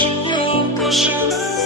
是我不想